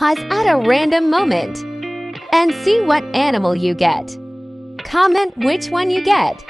Pause at a random moment and see what animal you get. Comment which one you get.